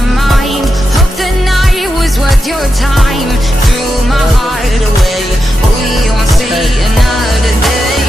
mind Hope the night was worth your time. Threw my heart away We won't see another day.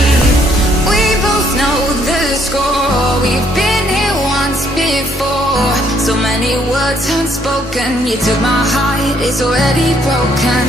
We both know the score. We've been here once before. So many words unspoken. You took my heart, it's already broken.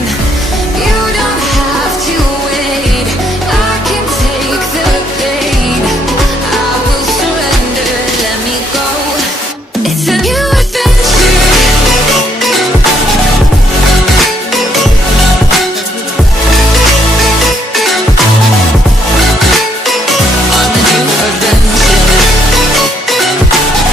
You don't have to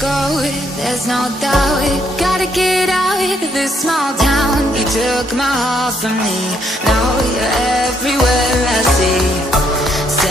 go, there's no doubt. Gotta get out of this small town. You took my heart from me. Now you're everywhere I see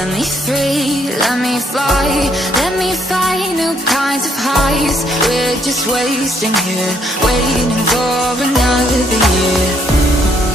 Set me free, let me fly Let me find new kinds of highs. We're just wasting here Waiting for another year.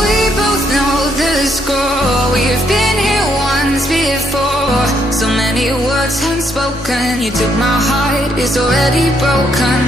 We both know the score. We've been here once before. So many words unspoken You took my heart, it's already broken.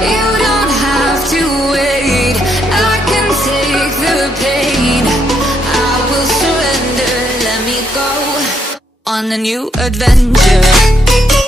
You don't have to On a new adventure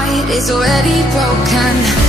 it's already broken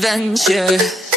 adventure